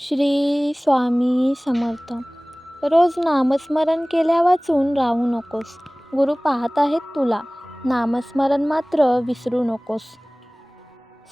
श्री स्वामी समर्थ. रोज नामस्मरण केल्या वाचून राहू नकोस. गुरु पाहत आहेत तुला. नामस्मरण मात्र विसरू नकोस.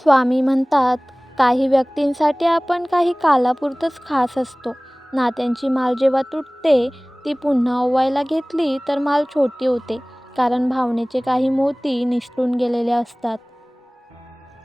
स्वामी म्हणतात काही व्यक्तींसाठी आपण काही कालापुरतंच खास असतो. नात्यांची माल जेव्हा तुटते ती पुन्हा ओवायला घेतली तर माल छोटी होते कारण भावनेचे काही मोती निसटून गेलेले असतात.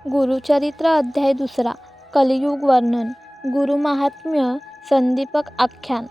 गुरुचरित्र अध्याय दुसरा. कलियुग वर्णन. गुरुमाहात्म्य संदीपक आख्यान.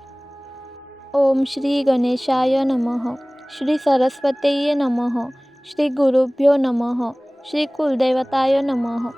ओम श्री गणेशाय नमः. श्री सरस्वतीये नमः. श्री गुरुभ्यो नमः. श्री कुलदेवताय नमः.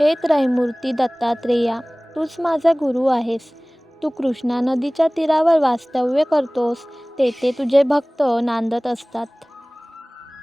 हे त्रैमूर्ती दत्तात्रेया तूच माझा गुरु आहेस. तू कृष्णा नदीच्या तीरावर वास्तव्य करतोस. तेथे तुझे भक्त नांदत असतात.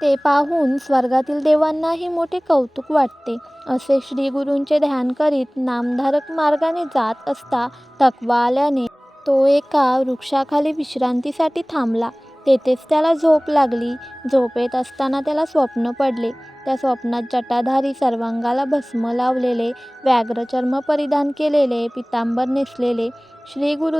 ते पाहून स्वर्गातील देवांनाही मोठे कौतुक वाटते. असे श्रीगुरूंचे ध्यान करीत नामधारक मार्गाने जात असता थकवा आल्याने तो एका वृक्षाखाली विश्रांतीसाठी थांबला. तेथेच त्याला झोप लागली. झोपेत असताना त्याला स्वप्न पडले. त्या स्वप्नात जटाधारी सर्वांगाला भस्म लावलेले व्याघ्रचर्म परिधान केलेले पितांबर नेसलेले श्रीगुरू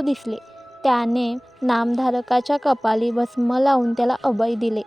दिसले. त्याने नामधारकाच्या कपाली भस्म लावून त्याला अभय दिले.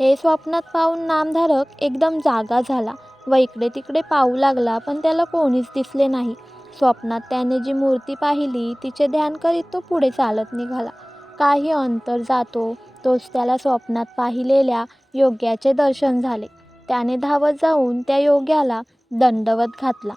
हे स्वप्नात पाहून नामधारक एकदम जागा झाला. व इकडे तिकडे पाहू लागला पण त्याला कोणीच दिसले नाही. स्वप्नात त्याने जी मूर्ती पाहिली तिचे ध्यान करीत तो पुढे चालत निघाला. काही अंतर जातो तोच त्याला स्वप्नात पाहिलेल्या योग्याचे दर्शन झाले. त्याने धावत जाऊन त्या योग्याला दंडवत घातला.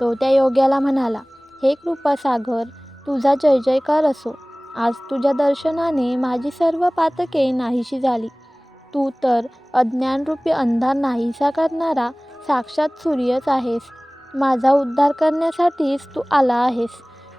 तो त्या योग्याला म्हणाला हे कृपासागर तुझा जय जयकार असो. आज तुझ्या दर्शनाने माझी सर्व पातके नाहीशी झाली. तू तर अज्ञानरूपी अंधार नाहीसा करणारा साक्षात सूर्यच आहेस. माझा उद्धार करण्यासाठीच तू आला आहेस.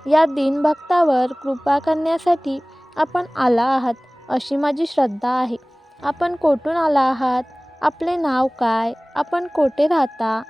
या दीनभक्तावर कृपा करण्यासाठी आपण आला आहात अशी माझी श्रद्धा आहे. आपण कोठून आला आहात? आपले नाव काय? आपण कोठे राहता?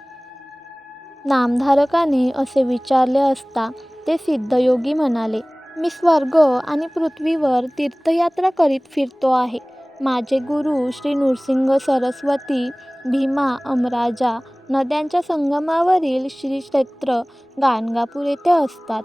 नामधारकाने असे विचारले असता ते सिद्धयोगी म्हणाले मी स्वर्ग आणि पृथ्वीवर तीर्थयात्रा करीत फिरतो आहे. माझे गुरु श्री नृसिंह सरस्वती भीमा अमराजा नद्यांच्या संगमावरील श्री क्षेत्र गाणगापूर येथे असतात.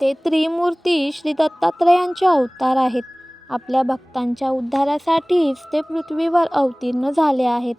ते त्रिमूर्ती श्री दत्तात्रयांचे अवतार आहेत. आपल्या भक्तांच्या उद्धारासाठीच ते पृथ्वीवर अवतीर्ण झाले आहेत.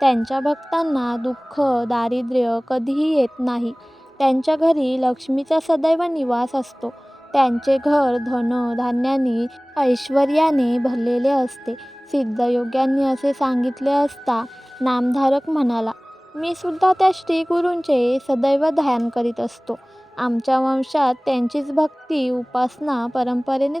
त्यांच्या भक्तांना दुःख दारिद्र्य कधीही येत नाही. त्यांच्या घरी लक्ष्मीचा सदैव निवास असतो. त्यांचे घर धनधान्याने ऐश्वर्याने भरलेले असते. सिद्धयोग्यांनी असे सांगितले असता नामधारक म्हणाला मी सुद्धा त्या श्रीगुरूंचे सदैव ध्यान करीत असतो. आमच्या वंशात त्यांचीच भक्ती उपासना परंपरेने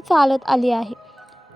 चालत आली आहे.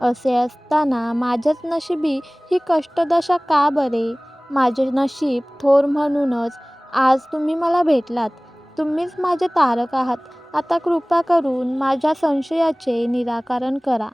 असे असताना माझ्याच नशिबी ही कष्टदशा का बरे? माझे नशीब थोर म्हणूनच आज तुम्ही मला भेटलात. तुम्हीच माझे तारक आहात. आता कृपा करून माझ्या संशयाचे निराकरण करा.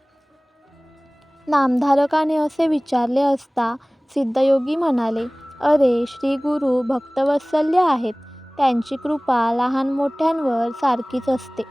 नामधारकाने असे विचारले असता सिद्धयोगी म्हणाले अरे श्री गुरु भक्तवत्सल्य आहेत. त्यांची कृपा लहान मोठ्यांवर सारखीच असते.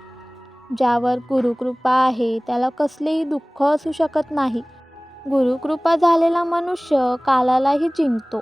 ज्यावर गुरुकृपा आहे त्याला कसलेही दुःख असू शकत नाही. गुरुकृपा झालेला मनुष्य कालालाही जिंकतो.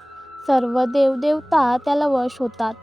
सर्व देवदेवता त्याला वश होतात.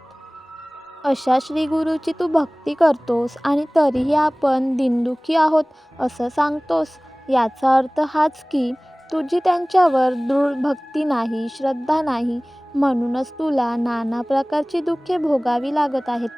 अशा श्रीगुरूची तू भक्ती करतोस आणि तरीही आपण दिनदुखी आहोत असं सांगतोस. याचा अर्थ हाच की तुझी त्यांच्यावर दृढ भक्ती नाही श्रद्धा नाही म्हणूनच तुला नाना प्रकारची दुःखे भोगावी लागत आहेत.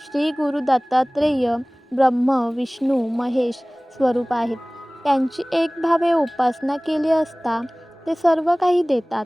श्री गुरु दत्तात्रेय ब्रह्म विष्णू महेश स्वरूप आहेत. त्यांची एक भावे उपासना केली असता ते सर्व काही देतात.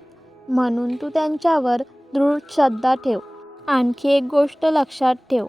म्हणून तू त्यांच्यावर दृढ श्रद्धा ठेव. आणखी एक गोष्ट लक्षात ठेव.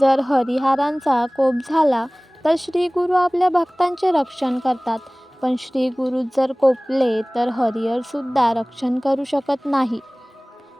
जर हरिहारांचा कोप झाला तर श्री गुरु आपल्या भक्तांचे रक्षण करतात. पण श्री गुरु जर कोपले तर हरिहरसुद्धा रक्षण करू शकत नाही.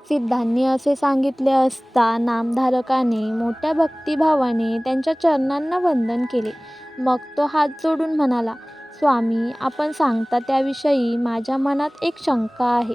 सिद्धांनी असे सांगितले असता नामधारकाने मोठ्या भक्तिभावाने त्यांच्या चरणांना वंदन केले. मग तो हात जोडून म्हणाला स्वामी आपण सांगता त्याविषयी माझ्या मनात एक शंका आहे.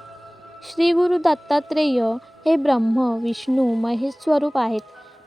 श्री गुरु दत्तात्रेय हे ब्रह्म विष्णू महेश स्वरूप आहेत.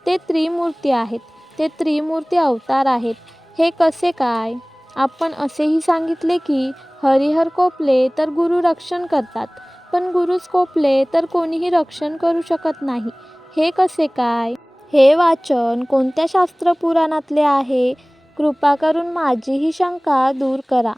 ते त्रिमूर्ती आहेत. ते त्रिमूर्ती अवतार आहेत. हे कसे काय? आपण असेही सांगितले की हरिहर कोपले तर गुरु रक्षण करतात. पण गुरुच कोपले तर कोणीही रक्षण करू शकत नाही. हे कसे काय? हे वाचन कोणत्या शास्त्रपुराणातले आहे? कृपा करून माझी ही शंका दूर करा.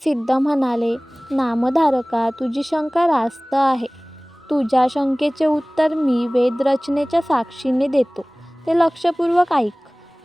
सिद्ध म्हणाले नामधारका तुझी शंका रास्त आहे. तुझ्या शंकेचे उत्तर मी वेदरचनेच्या साक्षीने देतो. ते लक्षपूर्वक ऐक.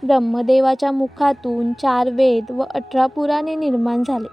ब्रह्मदेवाच्या मुखातून चार वेद व अठरा पुराणे निर्माण झाले.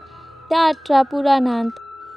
त्या अठरा पुराणांत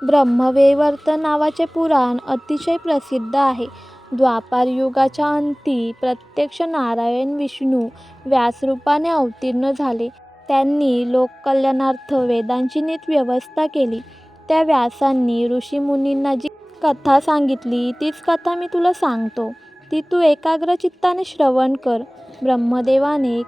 ब्रह्मवेवर्त नावाचे पुराण अतिशय प्रसिद्ध आहे. द्वापार युगाच्या अंती प्रत्यक्ष नारायण विष्णू व्यासरूपाने अवतीर्ण झाले. त्यांनी लोककल्याणार्थ वेदांची नीट व्यवस्था केली. त्या व्यासांनी ऋषीमुनींना जी कथा सांगितली तीच कथा मी तुला सांगतो. ती तू एकाग्र चित्ताने श्रवण कर. ब्रह्मदेवाने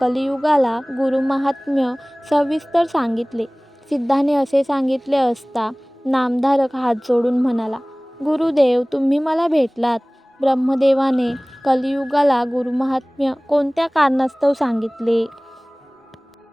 कलियुगाला गुरुमाहात्म्य सविस्तर सांगितले. सिद्धाने असे सांगितले असता नामधारक हात जोडून म्हणाला गुरुदेव तुम्ही मला भेटलात. ब्रह्मदेवाने कलियुगाला गुरुमाहात्म्य कोणत्या कारणास्तव सांगितले?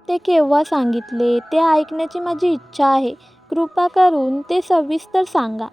ते केव्हा सांगितले? ते ऐकण्याची माझी इच्छा आहे. कृपा करून ते सविस्तर सांगा.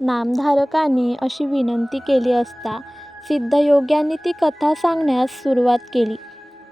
नामधारकाने अशी विनंती केली असता सिद्धयोग्यांनी ती कथा सांगण्यास सुरुवात केली.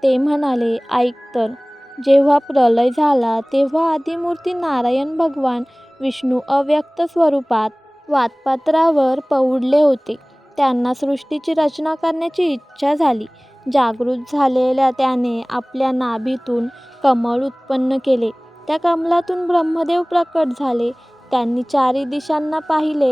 ते म्हणाले ऐक तर जेव्हा प्रलय झाला तेव्हा आदिमूर्ती नारायण भगवान विष्णू अव्यक्त स्वरूपात वातपात्रावर पौडले होते. त्यांना सृष्टीची रचना करण्याची इच्छा झाली. जागृत झालेल्या त्याने आपल्या नाभीतून कमळ उत्पन्न केले. त्या कमलातून ब्रह्मदेव प्रकट झाले. त्यांनी चारी दिशांना पाहिले.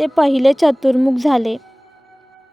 ते पहिले चतुर्मुख झाले.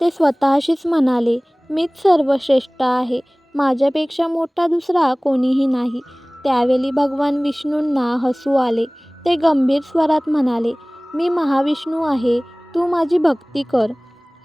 ते स्वतःशीच म्हणाले मीच सर्वश्रेष्ठ आहे. माझ्यापेक्षा मोठा दुसरा कोणीही नाही. त्यावेळी भगवान विष्णूंना हसू आले. ते गंभीर स्वरात म्हणाले मी महाविष्णू आहे. तू माझी भक्ती कर.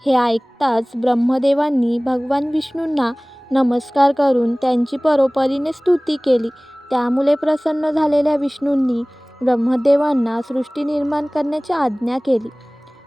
हे ऐकताच ब्रह्मदेवांनी भगवान विष्णूंना नमस्कार करून त्यांची परोपरीने स्तुती केली. त्यामुळे प्रसन्न झालेल्या विष्णूंनी ब्रह्मदेवांना सृष्टी निर्माण करण्याची आज्ञा केली.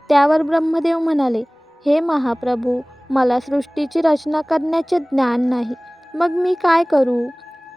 त्यावर ब्रह्मदेव म्हणाले हे महाप्रभू मला सृष्टीची रचना करण्याचे ज्ञान नाही. मग मी काय करू?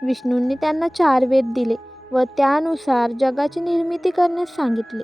विष्णूंनी त्यांना चार वेद दिले व त्यानुसार जगाची निर्मिती करण्यास सांगितले.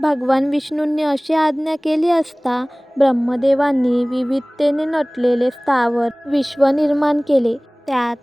भगवान विष्णूंनी अशी आज्ञा केली असता ब्रह्मदेवांनी विविधतेने नटलेले स्थावर विश्व निर्माण केले. त्यात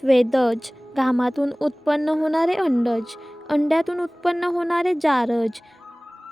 स्वेदज घामातून उत्पन्न होणारे अंडज अंड्यातून उत्पन्न होणारे जारज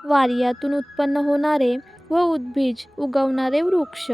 वार्यातून उत्पन्न होणारे व उद्बीज उगवणारे वृक्ष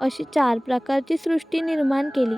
अशी चार प्रकारची सृष्टी निर्माण केली.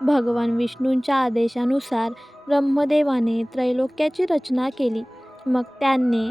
भगवान विष्णूंच्या आदेशानुसार ब्रह्मदेवाने त्रैलोक्याची रचना केली. मग त्यांनी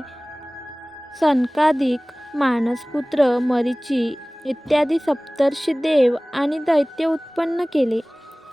सनकादिक मानसपुत्र मरीची इत्यादी सप्तर्षी देव आणि दैत्य उत्पन्न केले.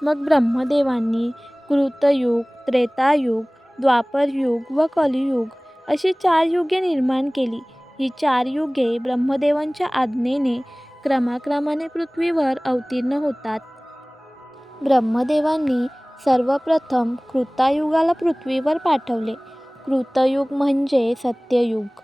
मग ब्रह्मदेवांनी कृतयुग त्रेतायुग द्वापरयुग व कलियुग अशी चार युगे निर्माण केली. ही चार युगे ब्रह्मदेवांच्या आज्ञेने क्रमाक्रमाने पृथ्वीवर अवतीर्ण होतात. ब्रह्मदेवांनी सर्वप्रथम कृतायुगाला पृथ्वीवर पाठवले. कृतयुग म्हणजे सत्ययुग.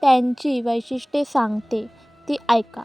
त्यांची वैशिष्ट्ये सांगते. ती ऐका.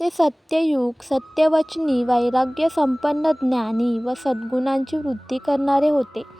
ते सत्ययुग सत्यवचनी वैराग्य संपन्न ज्ञानी व सद्गुणांची वृद्धी करणारे होते.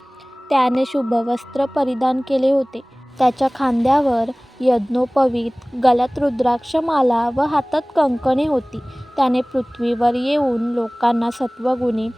त्याने शुभवस्त्र परिधान केले होते. त्याच्या खांद्यावर यज्ञोपवीत गळ्यात रुद्राक्षमाला व हातात कंकणे होती. त्याने पृथ्वीवर येऊन लोकांना सत्वगुणी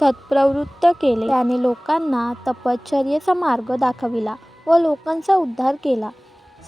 सत्प्रवृत्त केले. त्याने लोकांना तपश्चर्येचा मार्ग दाखविला व लोकांचा उद्धार केला.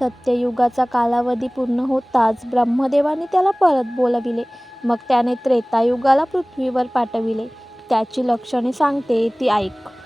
सत्ययुगाचा कालावधी पूर्ण होताच ब्रह्मदेवाने त्याला परत बोलविले. मग त्याने त्रेतायुगाला पृथ्वीवर पाठविले. त्याची लक्षणे सांगते ती ऐक.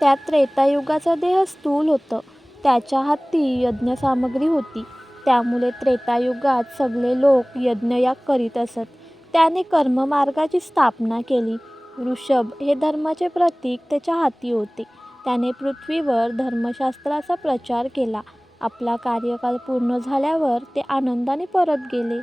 त्या त्रेतायुगाचा देह स्थूल होतं. त्याच्या हाती यज्ञसामग्री होती. त्यामुळे त्रेतायुगात सगळे लोक यज्ञयाग करीत असत. त्याने कर्ममार्गाची स्थापना केली. वृषभ हे धर्माचे प्रतीक त्याच्या हाती होते. त्याने पृथ्वीवर धर्मशास्त्राचा प्रचार केला. आपला कार्यकाल पूर्ण झाल्यावर ते आनंदाने परत गेले.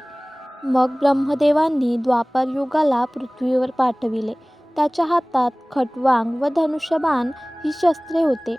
मग ब्रह्मदेवांनी द्वापर युगाला पृथ्वीवर पाठविले. त्याच्या हातात खटवांग व धनुष्यबाण ही शस्त्रे होते.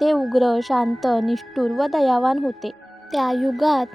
ते उग्र शांत निष्ठुर व दयावान होते. त्या युगात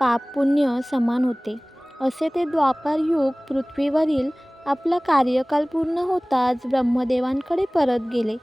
पाप पुण्य समान होते. असे ते द्वापार युग पृथ्वीवरील आपला कार्यकाल पूर्ण होताच ब्रह्मदेवांकडे परत गेले.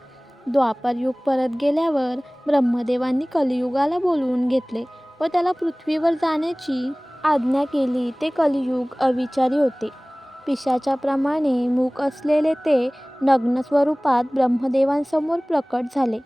द्वापार युग परत गेल्यावर ब्रह्मदेवांनी कलियुगाला बोलवून घेतले व त्याला पृथ्वीवर जाण्याची आज्ञा केली. ते कलियुग अविचारी होते. पिशाच्याप्रमाणे मूक असलेले ते नग्न स्वरूपात ब्रह्मदेवांसमोर प्रकट झाले.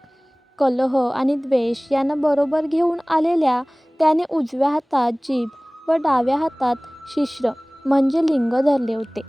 कलह आणि द्वेष यांना बरोबर घेऊन आलेल्या त्याने उजव्या हातात जीभ व डाव्या हातात शिश्र म्हणजे लिंग धरले होते.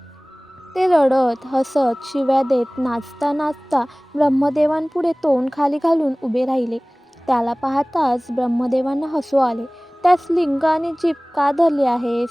ते रडत, हसत, शिव्या देत, नाचता नाचता ब्रह्मदेवांपुढे तोंड खाली घालून उभे राहिले. त्याला पाहताच ब्रह्मदेवांना हसू आले. त्यास लिंग आणि जीभ का धरली आहेस?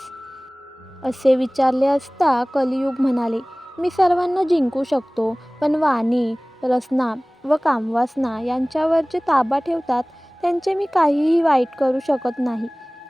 असे विचारले असता कलियुग म्हणाले, मी सर्वांना जिंकू शकतो, पण वाणी, रसना व कामवासना यांच्यावर जे ताबा ठेवतात त्यांचे मी काहीही वाईट करू शकत नाही.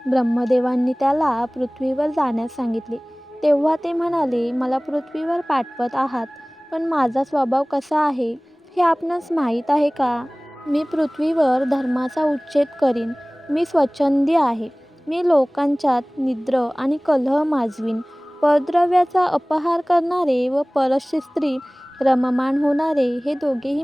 ब्रह्मदेवांनी त्याला पृथ्वीवर जाण्यास सांगितले. तेव्हा ते म्हणाले, मला पृथ्वीवर पाठवत आहात, पण माझा स्वभाव कसा आहे हे आपणास माहीत आहे का? मी पृथ्वीवर धर्माचा उच्छेद करीन. मी स्वच्छंदी आहे. मी लोकांच्यात निद्र आणि कलह माजवीन. परद्रव्याचा अपहार करणारे व परस्त्री रममाण होणारे हे दोघेही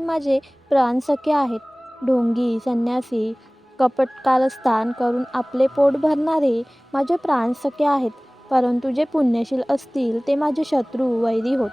माझे प्राणसखे आहेत. ढोंगी, संन्यासी, कपटकारस्थान करून आपले पोट भरणारे माझे प्राणसखे आहेत, परंतु जे पुण्यशील असतील ते माझे शत्रू, वैरी होत.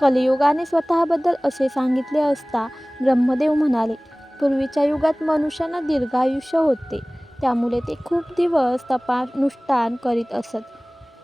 कलियुगाने स्वतःबद्दल असे सांगितले असता ब्रह्मदेव म्हणाले, पूर्वीच्या युगात मनुष्यांना दीर्घायुष्य होते, त्यामुळे ते खूप दिवस तपानुष्ठान करीत असत.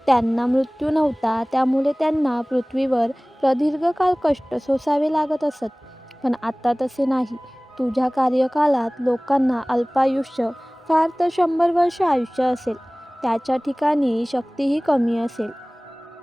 त्यांना मृत्यू नव्हता, त्यामुळे त्यांना पृथ्वीवर प्रदीर्घ काळ कष्ट सोसावे लागत असत. पण आता तसे नाही. तुझ्या कार्यकालात लोकांना अल्पायुष्य, फार तर शंभर वर्ष आयुष्य असेल. त्याच्या ठिकाणी शक्तीही कमी असेल.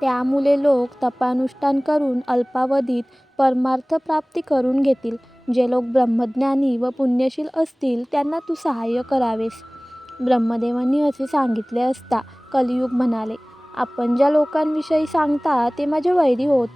त्यामुळे लोक तपानुष्ठान करून अल्पावधीत परमार्थ प्राप्ती करून घेतील. जे लोक ब्रह्मज्ञानी व पुण्यशील असतील त्यांना तू सहाय्य करावेस. ब्रह्मदेवांनी असे सांगितले असता कलियुग म्हणाले, आपण ज्या लोकांविषयी सांगता ते माझे वैरी होत.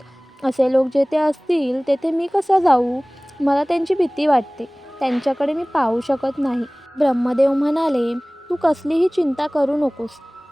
असे लोक जेथे असतील तेथे मी कसा जाऊ? मला त्यांची भीती वाटते. त्यांच्याकडे मी पाहू शकत नाही. ब्रह्मदेव म्हणाले, तू कसलीही चिंता करू नकोस.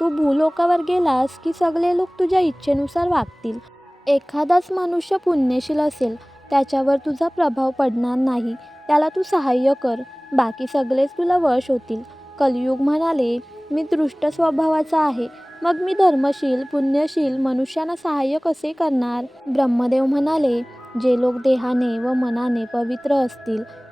तू भूलोकावर गेलास की सगळे लोक तुझ्या इच्छेनुसार वागतील. एखादाच मनुष्य पुण्यशील असेल, त्याच्यावर तुझा प्रभाव पडणार नाही. त्याला तू सहाय्य कर, बाकी सगळेच तुला वश होतील. कलियुग म्हणाले, मी दृष्ट स्वभावाचा आहे, मग मी धर्मशील, पुण्यशील मनुष्यांना सहाय्य कसे करणार? ब्रह्मदेव म्हणाले, जे लोक देहाने व मनाने पवित्र असतील,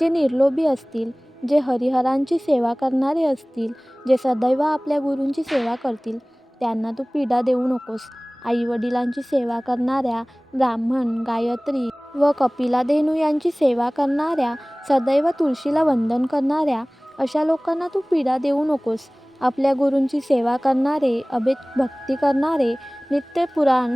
जे निर्लोभी असतील, जे हरिहरांची सेवा करणारे असतील, जे सदैव आपल्या गुरूंची सेवा करतील, त्यांना तू पीडा देऊ नकोस. आईवडिलांची सेवा करणाऱ्या, ब्राह्मण, गायत्री व कपिलाधेनू यांची सेवा करणाऱ्या, सदैव तुळशीला वंदन करणाऱ्या अशा लोकांना तू पीडा देऊ नकोस. आपल्या गुरूंची सेवा करणारे, अभेद भक्ती करणारे, नित्य पुराण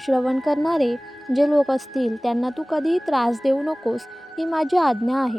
श्रवण करणारे जे लोक असतील त्यांना तू कधीही त्रास देऊ नकोस, ही माझी आज्ञा आहे.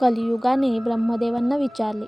कलियुगाने ब्रह्मदेवांना विचारले,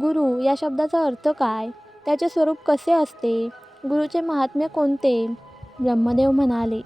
गुरु या शब्दाचा अर्थ काय? त्याचे स्वरूप कसे असते? गुरुचे महात्म्य कोणते? ब्रह्मदेव म्हणाले,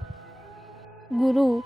गुरु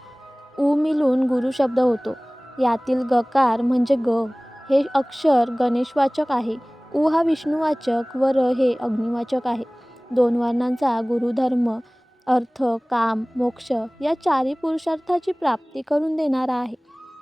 उ मिलून गुरु शब्द होतो. यातील गकार म्हणजे ग हे अक्षर गणेशवाचक आहे. उ हा विष्णुवाचक व र हे अग्निवाचक आहे. दोन वर्णांचा गुरुधर्म अर्थ, काम, मोक्ष या चारी पुरुषार्थाची प्राप्ती करून देणारा आहे.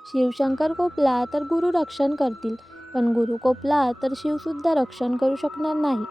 शिवशंकर कोपला तर गुरु रक्षण करतील, पण गुरु कोपला तर शिवसुद्धा रक्षण करू शकणार नाही.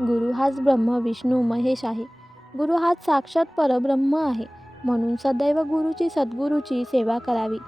गुरु हाच ब्रह्म विष्णू महेश आहे. गुरु हाच साक्षात परब्रह्म आहे. म्हणून सदैव गुरुची सद्गुरूची सेवा करावी.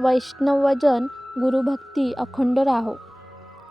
वैष्णवजन गुरुभक्ती अखंड राहो.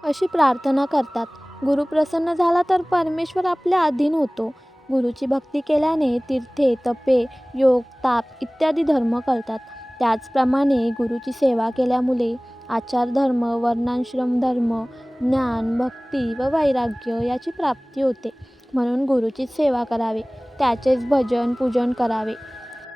अशी प्रार्थना करतात. गुरु प्रसन्न झाला तर परमेश्वर आपल्या अधीन होतो. गुरुची भक्ती केल्याने तीर्थे, तपे, योग, ताप इत्यादी धर्म कळतात. त्याचप्रमाणे गुरुची सेवा केल्यामुळे आचारधर्म, वर्णाश्रम धर्म ज्ञान, भक्ती व वैराग्य याची प्राप्ती होते. म्हणून गुरुचीच सेवा करावी. त्याचेच भजन, पूजन करावे.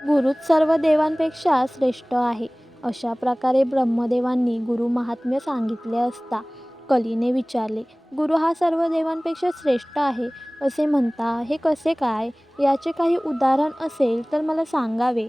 गुरुच सर्व देवांपेक्षा श्रेष्ठ आहे. अशा प्रकारे ब्रह्मदेवांनी गुरुमाहात्म्य सांगितले असता कलीने विचारले, गुरु हा सर्व देवांपेक्षा श्रेष्ठ आहे असे म्हणता हे कसे काय? याचे काही उदाहरण असेल तर मला सांगावे.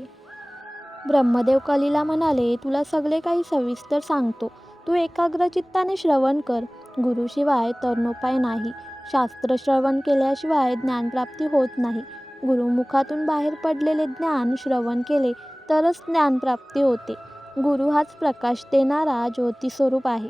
ब्रह्मदेव कलीला म्हणाले, तुला सगळे काही सविस्तर सांगतो. तू एकाग्रचित्ताने श्रवण कर. गुरुशिवाय तरणोपाय नाही. शास्त्र श्रवण केल्याशिवाय ज्ञानप्राप्ती होत नाही. गुरुमुखातून बाहेर पडलेले ज्ञान श्रवण केले तरच ज्ञानप्राप्ती होते. गुरु हाच प्रकाश देणारा ज्योतिस्वरूप आहे.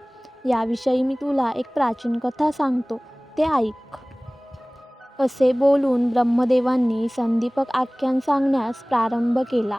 याविषयी मी तुला एक प्राचीन कथा सांगतो, ते ऐक. असे बोलून ब्रह्मदेवांनी संदीपक आख्यान सांगण्यास प्रारंभ केला.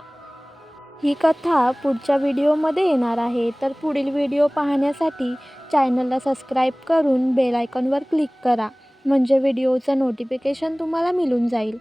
ही कथा पुढच्या व्हिडिओमध्ये येणार आहे. तर पुढील व्हिडिओ पाहण्यासाठी चॅनलला सबस्क्राईब करून बेल आयकॉनवर क्लिक करा. म्हणजे व्हिडिओचं नोटिफिकेशन तुम्हाला मिळून जाईल.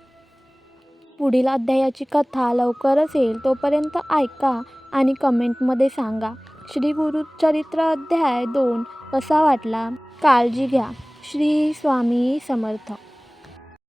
पुढील अध्यायाची कथा लवकरच येईल. तोपर्यंत ऐका आणि कमेंटमध्ये सांगा. श्री गुरुचरित्र अध्याय दोन कसा वाटला. काळजी घ्या. श्री स्वामी समर्थ.